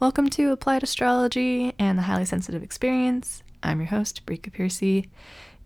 Welcome to Applied Astrology and the Highly Sensitive Experience. I'm your host, Brika Piercy,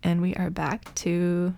and we are back to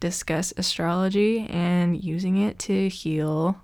discuss astrology and using it to heal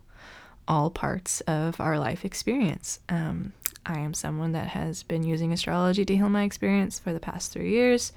all parts of our life experience. Um, I am someone that has been using astrology to heal my experience for the past three years,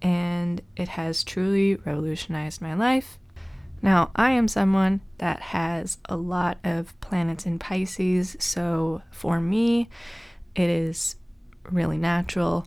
and it has truly revolutionized my life. Now, I am someone that has a lot of planets in Pisces, so for me, it is really natural.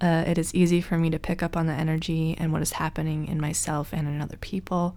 Uh, it is easy for me to pick up on the energy and what is happening in myself and in other people.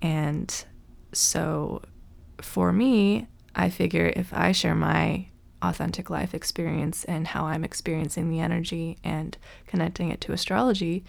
And so for me, I figure if I share my authentic life experience and how I'm experiencing the energy and connecting it to astrology,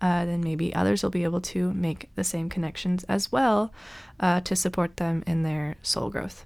uh, then maybe others will be able to make the same connections as well uh, to support them in their soul growth.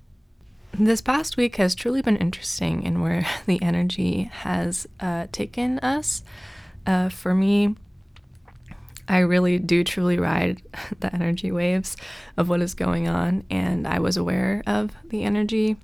This past week has truly been interesting in where the energy has uh, taken us. Uh, for me, I really do truly ride the energy waves of what is going on, and I was aware of the energy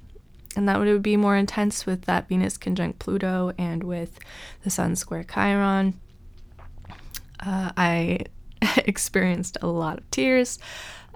and that would be more intense with that Venus conjunct Pluto and with the Sun square Chiron uh, I experienced a lot of tears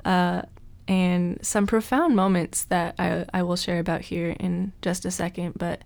uh, and some profound moments that I, I will share about here in just a second. But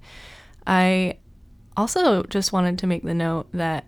I also just wanted to make the note that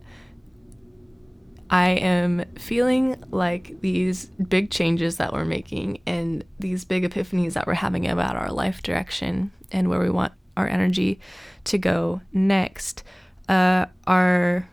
I am feeling like these big changes that we're making and these big epiphanies that we're having about our life direction and where we want our energy to go next uh, are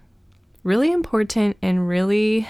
really important and really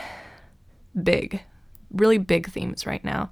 big, really big themes right now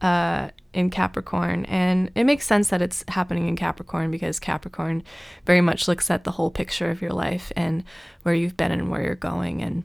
uh, in Capricorn. And it makes sense that it's happening in Capricorn because Capricorn very much looks at the whole picture of your life and where you've been and where you're going. And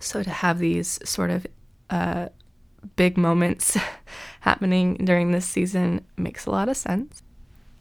so to have these sort of uh, big moments happening during this season makes a lot of sense.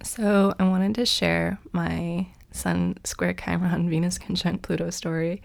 So I wanted to share my Sun square Chiron Venus conjunct Pluto story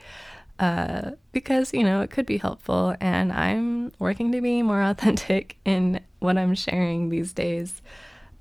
uh, because, you know, it could be helpful. And I'm working to be more authentic in what I'm sharing these days.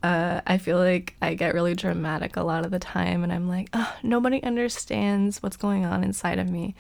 Uh, I feel like I get really dramatic a lot of the time, and I'm like, oh, nobody understands what's going on inside of me.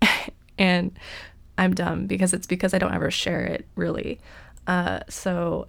and I'm dumb because it's because I don't ever share it really. Uh, so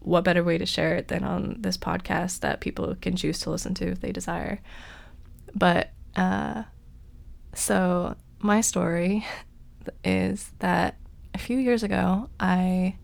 what better way to share it than on this podcast that people can choose to listen to if they desire. But uh, so my story is that a few years ago, I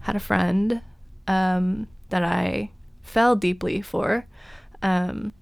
had a friend um, that I fell deeply for. Um,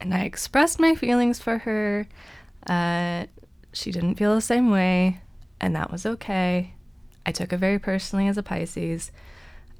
and I expressed my feelings for her. Uh, she didn't feel the same way, and that was okay. I took it very personally as a Pisces.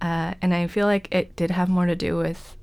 Uh, and I feel like it did have more to do with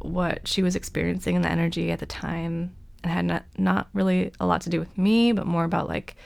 what she was experiencing and the energy at the time and had not, not really a lot to do with me, but more about like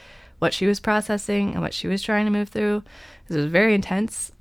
what she was processing and what she was trying to move through. It was very intense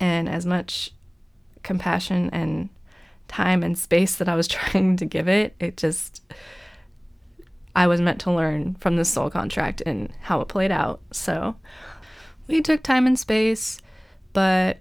and as much compassion and time and space that I was trying to give it, it just I was meant to learn from the soul contract and how it played out. So we took time and space, but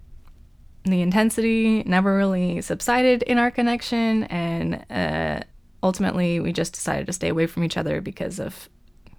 the intensity never really subsided in our connection, and uh, ultimately we just decided to stay away from each other because of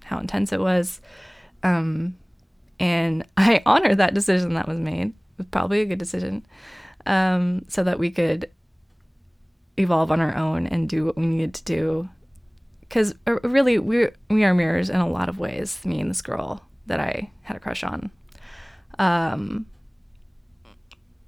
how intense it was. Um, and I honor that decision that was made. It was probably a good decision, um, so that we could evolve on our own and do what we needed to do. Because uh, really, we we are mirrors in a lot of ways. Me and this girl that I had a crush on. Um,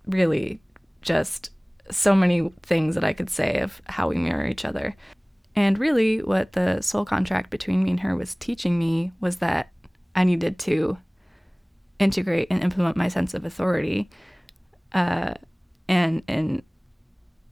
really just so many things that I could say of how we mirror each other. And really, what the soul contract between me and her was teaching me was that I needed to integrate and implement my sense of authority, uh, and and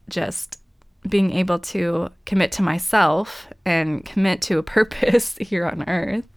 just being able to commit to myself and commit to a purpose here on Earth.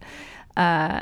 Uh,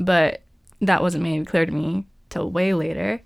but that wasn't made clear to me till way later.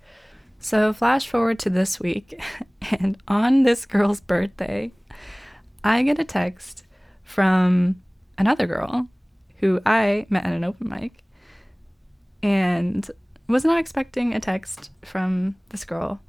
So, flash forward to this week, and on this girl's birthday, I get a text from another girl who I met at an open mic and was not expecting a text from this girl.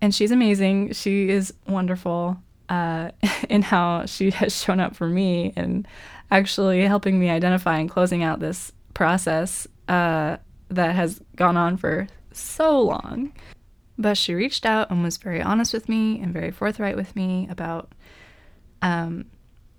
and she's amazing. She is wonderful uh, in how she has shown up for me and actually helping me identify and closing out this process uh, that has gone on for so long. But she reached out and was very honest with me and very forthright with me about um,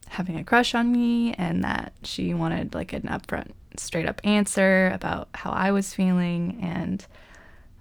having a crush on me and that she wanted like an upfront, straight up answer about how I was feeling and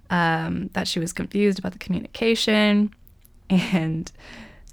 um, that she was confused about the communication. And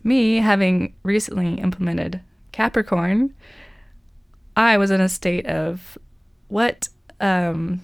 me, having recently implemented Capricorn, I was in a state of what um,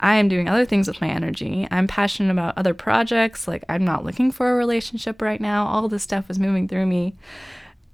I am doing other things with my energy. I'm passionate about other projects. Like, I'm not looking for a relationship right now. All this stuff was moving through me.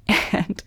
And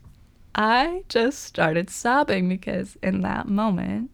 I just started sobbing because in that moment,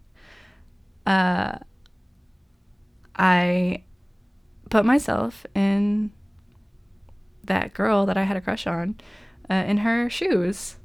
uh, I put myself in that girl that I had a crush on uh, in her shoes.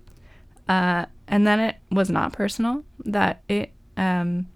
Uh, and then it was not personal, that it um,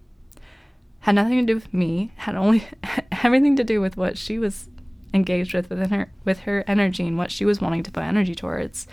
had nothing to do with me, had only everything to do with what she was engaged with within her with her energy and what she was wanting to put energy towards.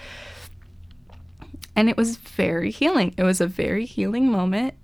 And it was very healing. It was a very healing moment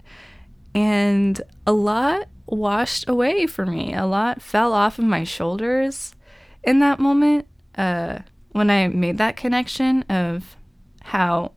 and a lot washed away for me. A lot fell off of my shoulders in that moment uh, when I made that connection of how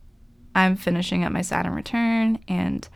I'm finishing up my Saturn return and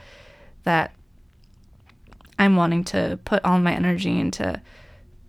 that I'm wanting to put all my energy into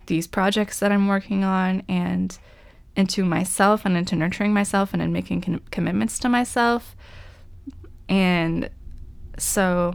these projects that I'm working on and into myself and into nurturing myself and in making con- commitments to myself. And so,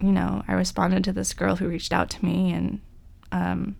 you know, I responded to this girl who reached out to me and um,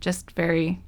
just very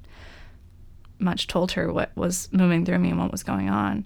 much told her what was moving through me and what was going on.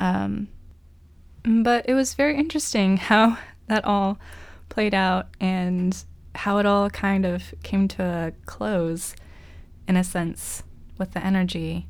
Um, but it was very interesting how that all played out and how it all kind of came to a close, in a sense, with the energy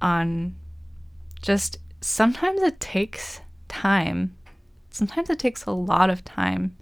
on just sometimes it takes time. Sometimes it takes a lot of time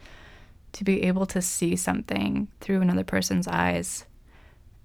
to be able to see something through another person's eyes.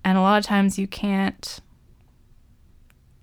And a lot of times you can't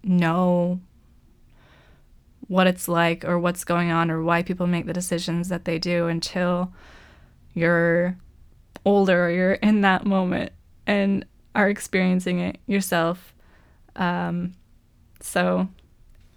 know what it's like or what's going on or why people make the decisions that they do until you're older or you're in that moment and are experiencing it yourself. Um, so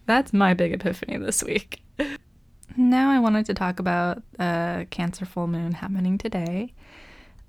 that's my big epiphany this week. now I wanted to talk about uh, Cancer full moon happening today.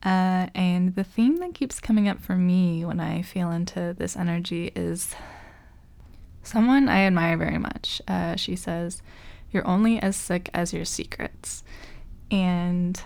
Uh, and the theme that keeps coming up for me when I feel into this energy is someone I admire very much. Uh, she says, You're only as sick as your secrets. And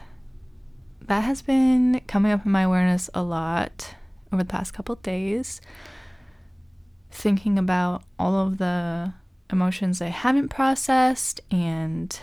that has been coming up in my awareness a lot over the past couple days. Thinking about all of the emotions I haven't processed and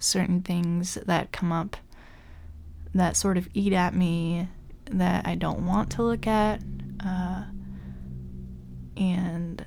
certain things that come up that sort of eat at me that I don't want to look at. Uh, and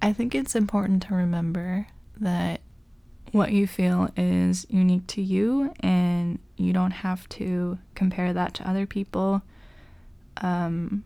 I think it's important to remember that what you feel is unique to you and you don't have to compare that to other people. Um,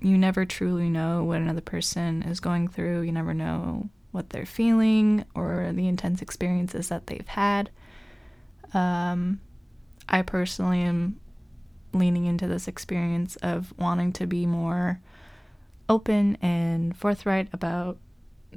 you never truly know what another person is going through. You never know what they're feeling or the intense experiences that they've had. Um, I personally am leaning into this experience of wanting to be more open and forthright about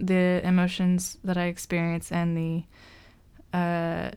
the emotions that I experience and the uh,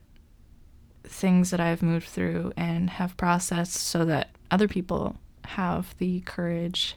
things that I've moved through and have processed so that other people have the courage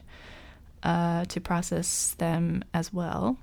uh, to process them as well.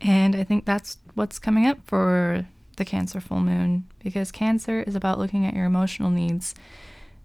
And I think that's what's coming up for the Cancer full moon because Cancer is about looking at your emotional needs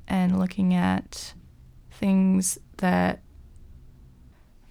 and looking at things that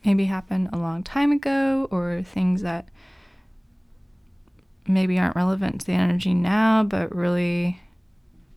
maybe happened a long time ago or things that maybe aren't relevant to the energy now, but really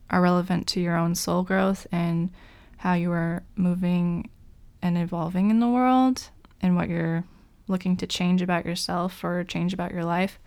are relevant to your own soul growth and how you are moving and evolving in the world and what you're looking to change about yourself or change about your life.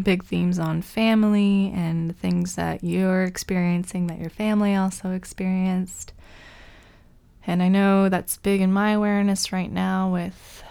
Big themes on family and things that you're experiencing that your family also experienced And I know that's big in my awareness right now with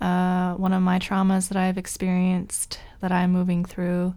uh, one of my traumas that I've experienced that I'm moving through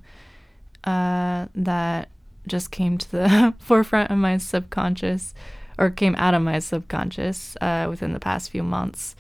uh, that just came to the forefront of my subconscious or came out of my subconscious uh, within the past few months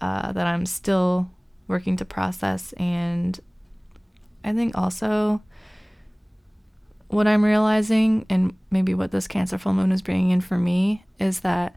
uh, that I'm still working to process. And I think also what I'm realizing, and maybe what this Cancer full moon is bringing in for me, is that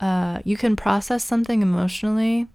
uh, you can process something emotionally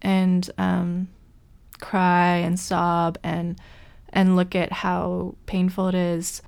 and um, cry and sob and and look at how painful it is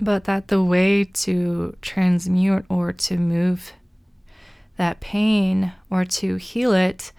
but that the way to transmute or to move that pain or to heal it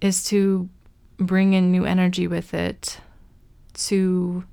is to bring in new energy with it to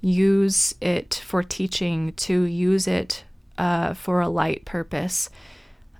use it for teaching to use it uh, for a light purpose.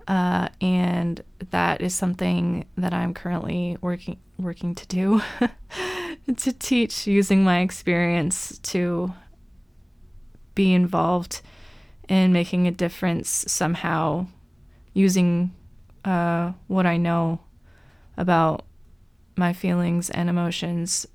Uh, and that is something that I'm currently working working to do to teach using my experience to be involved in making a difference somehow using uh, what I know about my feelings and emotions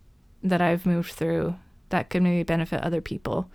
that I've moved through that could maybe benefit other people.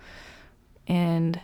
And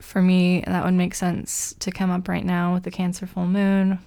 for me, that would make sense to come up right now with the Cancer full moon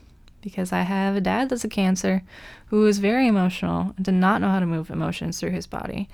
because I have a dad that's a Cancer who is very emotional and did not know how to move emotions through his body.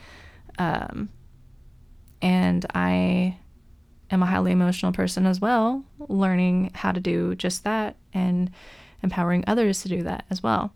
Um, and I am a highly emotional person as well, learning how to do just that and empowering others to do that as well.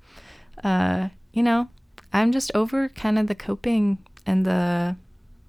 Uh, you know, I'm just over kind of the coping and the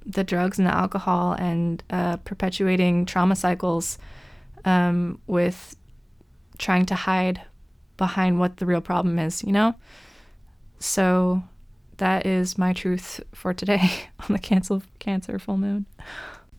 the drugs and the alcohol and uh, perpetuating trauma cycles um, with trying to hide behind what the real problem is, you know? So that is my truth for today on the cancel cancer full moon.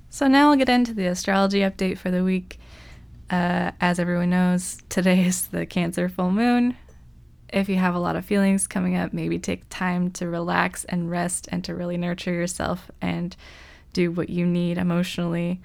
So now I'll get into the astrology update for the week. Uh, as everyone knows, today is the Cancer full moon. If you have a lot of feelings coming up, maybe take time to relax and rest and to really nurture yourself and do what you need emotionally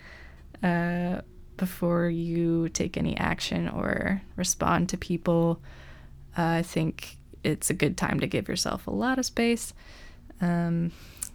uh, before you take any action or respond to people. Uh, I think it's a good time to give yourself a lot of space. Um,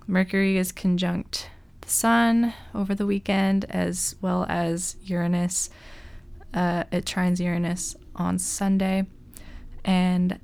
Mercury is conjunct the Sun over the weekend, as well as Uranus. Uh, it trines Uranus on Sunday. And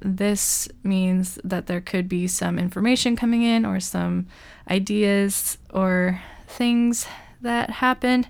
this means that there could be some information coming in or some ideas or things that happen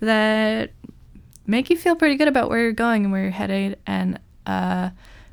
that make you feel pretty good about where you're going and where you're headed and uh,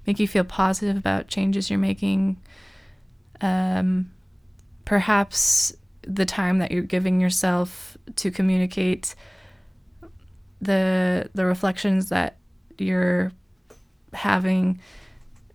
make you feel positive about changes you're making. Um, perhaps the time that you're giving yourself to communicate the the reflections that you're having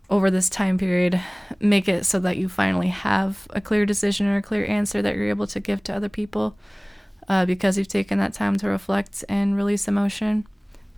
over this time period make it so that you finally have a clear decision or a clear answer that you're able to give to other people uh, because you've taken that time to reflect and release emotion.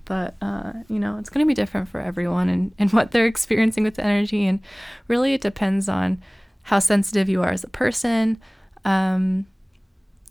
But uh, you know it's going to be different for everyone and, and what they're experiencing with the energy. And really it depends on how sensitive you are as a person. Um,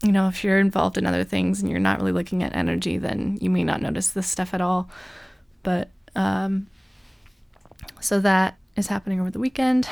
you know if you're involved in other things and you're not really looking at energy then you may not notice this stuff at all. But um, so that is happening over the weekend.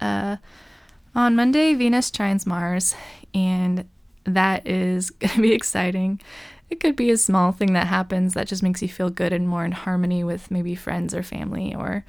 Uh, on Monday, Venus trines Mars, and that is going to be exciting. It could be a small thing that happens that just makes you feel good and more in harmony with maybe friends or family or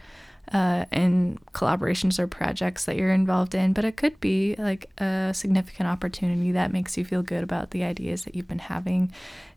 uh, in collaborations or projects that you're involved in, but it could be like a significant opportunity that makes you feel good about the ideas that you've been having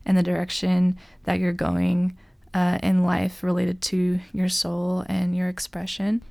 and the direction that you're going uh, in life related to your soul and your expression.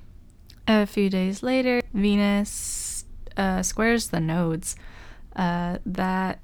A few days later, Venus uh, squares the nodes. Uh, that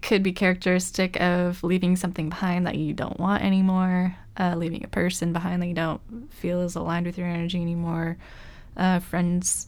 could be characteristic of leaving something behind that you don't want anymore, uh, leaving a person behind that you don't feel is aligned with your energy anymore, uh, friends,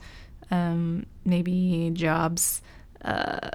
um, maybe jobs, uh,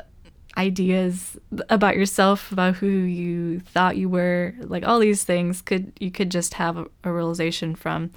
ideas about yourself, about who you thought you were, like all these things could you could just have a, a realization from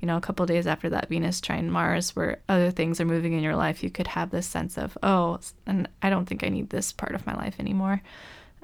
you know, a couple days after that Venus trine Mars, where other things are moving in your life, you could have this sense of, oh, and I don't think I need this part of my life anymore,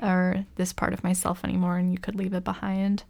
or this part of myself anymore, and you could leave it behind.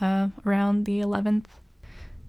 uh, around the 11th.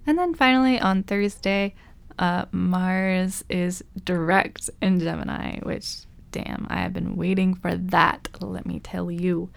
And then finally on Thursday, uh, Mars is direct in Gemini, which, damn, I have been waiting for that, let me tell you.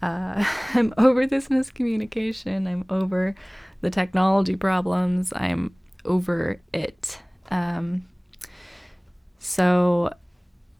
Uh, I'm over this miscommunication. I'm over the technology problems. I'm over it. Um, so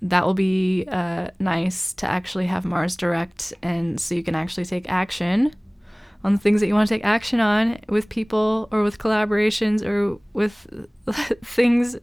that will be uh, nice to actually have Mars direct, and so you can actually take action on the things that you want to take action on with people or with collaborations or with things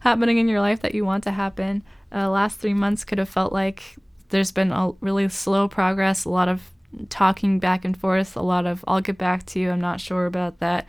happening in your life that you want to happen. Uh, last three months could have felt like there's been a really slow progress, a lot of talking back and forth, a lot of I'll get back to you. I'm not sure about that.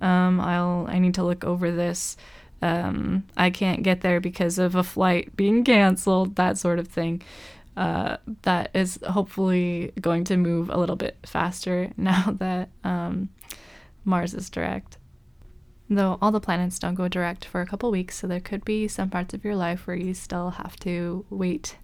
Um, I'll I need to look over this. Um, I can't get there because of a flight being canceled, that sort of thing. Uh, that is hopefully going to move a little bit faster now that um, Mars is direct. Though all the planets don't go direct for a couple weeks, so there could be some parts of your life where you still have to wait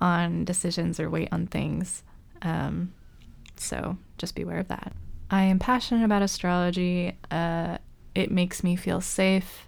on decisions or wait on things. Um, so just beware of that. I am passionate about astrology. Uh, it makes me feel safe.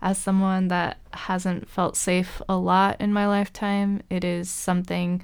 As someone that hasn't felt safe a lot in my lifetime, it is something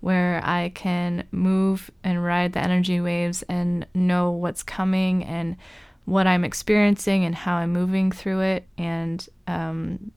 where I can move and ride the energy waves and know what's coming and what I'm experiencing and how I'm moving through it, and um,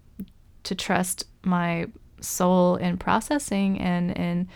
to trust my soul in processing and in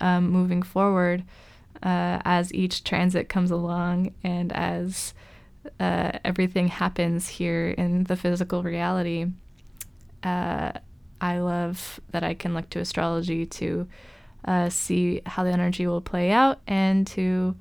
um, moving forward uh, as each transit comes along and as uh, everything happens here in the physical reality. Uh, I love that I can look to astrology to uh, see how the energy will play out and to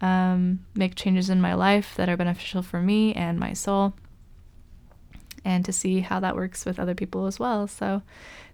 um, make changes in my life that are beneficial for me and my soul, and to see how that works with other people as well. So,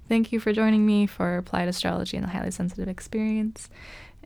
thank you for joining me for Applied Astrology and the Highly Sensitive Experience.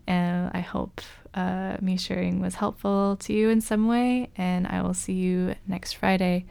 And I hope uh, me sharing was helpful to you in some way. And I will see you next Friday.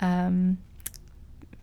Um,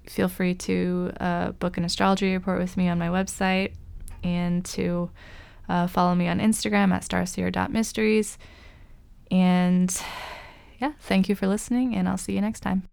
feel free to uh, book an astrology report with me on my website and to uh, follow me on Instagram at starseer.mysteries. And yeah, thank you for listening, and I'll see you next time.